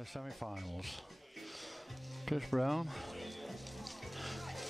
the semi-finals. Chris Brown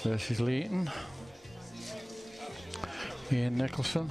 versus Leighton. Ian Nicholson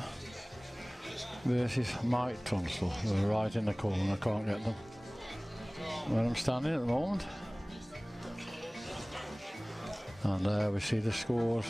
versus Mike Tunstall. They're right in the corner, I can't get them. Where I'm standing at the moment. And there we see the scores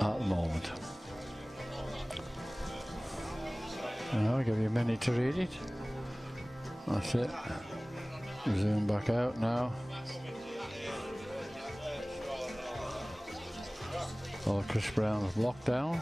at the moment. Now I'll give you a minute to read it. That's it. Zoom back out now. Oh, Chris Brown's blocked down.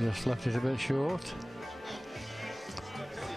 Just left it a bit short.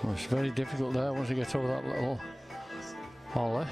Well, it's very difficult there once you get over that little holly.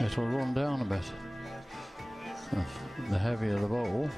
It'll run down a bit. The heavier the ball.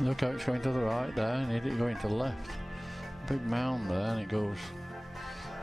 Look how it's going to the right there, need it going to the left. Big mound there and it goes,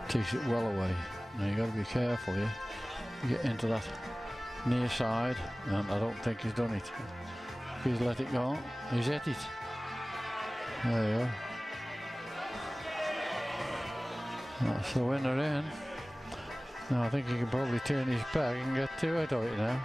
takes it well away. Now you got to be careful here. You get into that near side and I don't think he's done it. He's let it go. He's hit it. There you go. That's the winner in. Now I think he can probably turn his back and get two out of it now.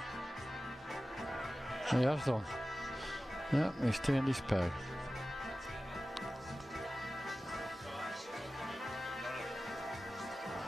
He has done. Yep, he's turned his peg.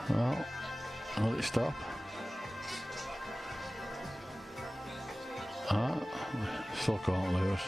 Well, will it stop? Ah, still can't lose.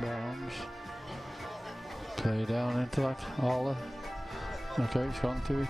Barnes play down into that Arla. Okay, he's gone to it.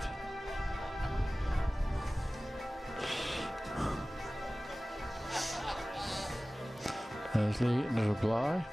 There's the and the reply.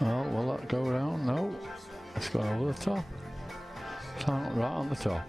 Oh, will that go round? No. It's gone over the top. Plant right on the top.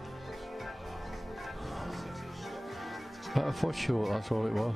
A foot short, that's all it was.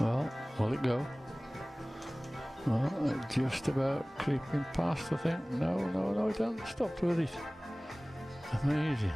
Well, will it go? Well, just about creeping past, I think. No, no, no, it hasn't stopped with it. Amazing.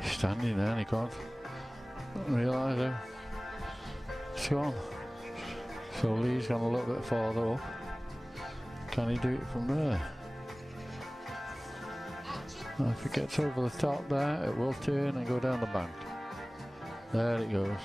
He's standing there and he can't realise how gone. So Lee's gone a little bit farther up. Can he do it from there? If it gets over the top there, it will turn and go down the bank. There it goes.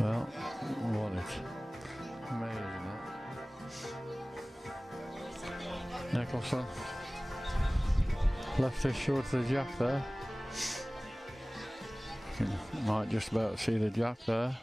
Well, won it. Amazing. Nicholson. Left this short of the jack there. Might just about see the jack there.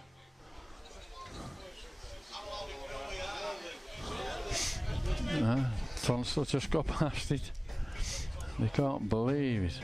Uh, just got past it. They can't believe it.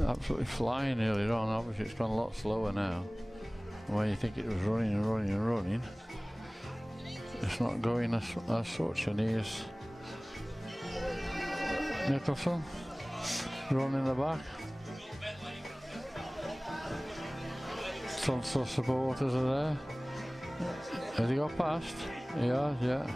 Absolutely flying earlier on. Obviously, it's gone a lot slower now. Where you think it was running and running and running, it's not going as, as such. And here's Nicholson running the back. Tunstall supporters are there. Has he got past? Yeah, yeah.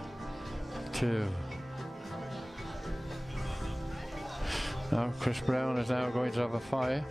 Two. Now Chris Brown is now going to have a fire.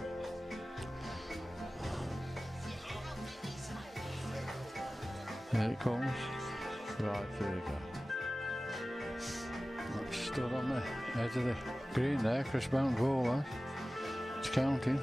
There it comes. Right, there we go. That's stood on the edge of the green there. Chris Brown there. It's counting.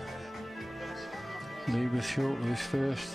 Was short with his first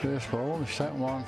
first ball. The second one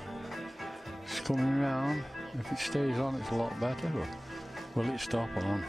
is coming round. If it stays on, it's a lot better. But will it stop on?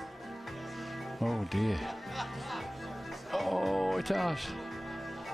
Oh dear. Oh, it has.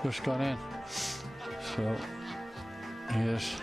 Just gone in. So, here's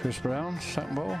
Chris Brown, second ball.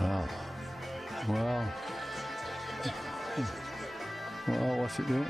Well, well, well, what's it doing?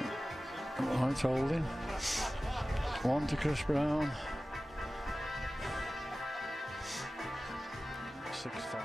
Oh, it's holding. One to Chris Brown. Six five.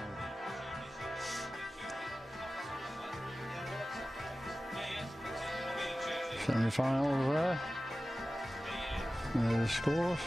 Semi-finals there. There the scores.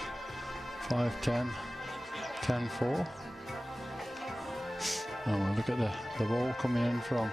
5-10, 10-4. Oh, look at the, the ball coming in from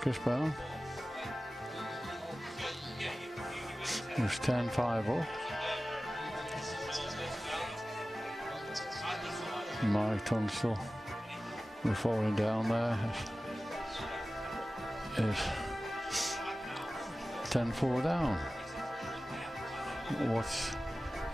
Chris Brown. It's 10 5 up. Mike Tunstall, we're falling down there. Is 10 4 down. What's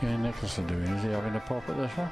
Ian Nicholson doing? Is he having a pop at this one?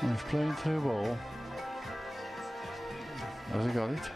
He's playing through ball. Has he got it?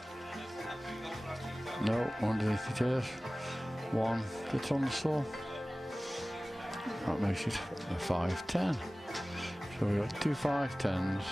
No, underneath it is. One to Tunstall. That makes it a 5-10. So we've got two 5-10s.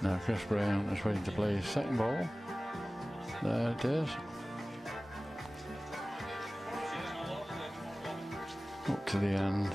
Now Chris Brown is ready to play his second ball. There it is. Up to the end.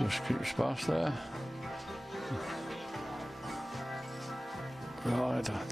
Just keeps past there.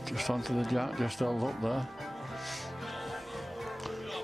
Just onto the jack, just held up there.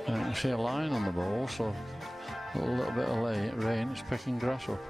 And you can see a line on the ball, so a little bit of rain, it's picking grass up.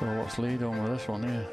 So what's lead on with this one here?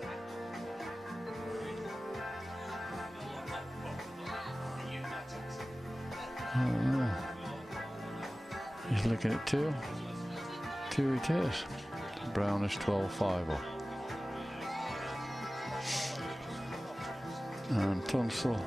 He's looking at two. Two it is. Brown is 12-5 And Tunstall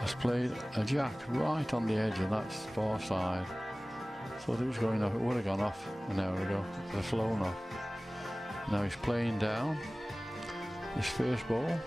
has played a jack right on the edge of that far side. Thought it was going off, it would have gone off an hour ago. It would flown off. Now he's playing down his first ball.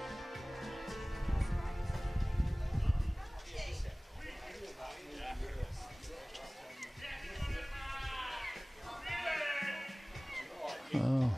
Oh.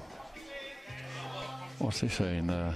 What's he saying there?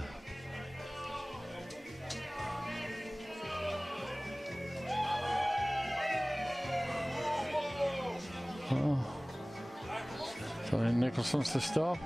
Nicholson's to stop.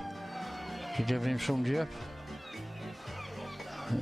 You're giving him some. These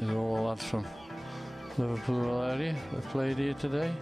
are all lads from Liverpool area that played here today.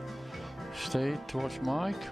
Stayed to watch Mike.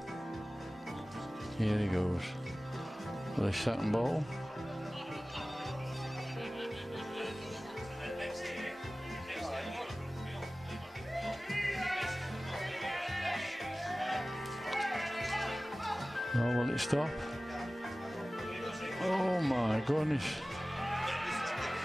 Here he goes. With a second ball. Oh, will it stop? My goodness.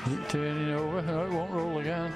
Is it turning over? No, it won't roll again.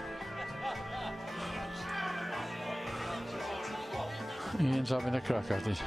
Ian's having a crack at it.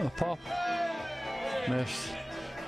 A pop. Missed.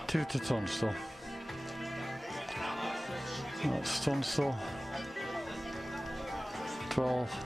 Two to Tunstall. That's Tunstall. 12.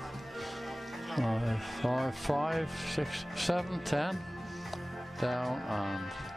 Five, five, five, six, seven, ten. Down and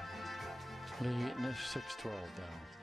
leading is 6-12 down.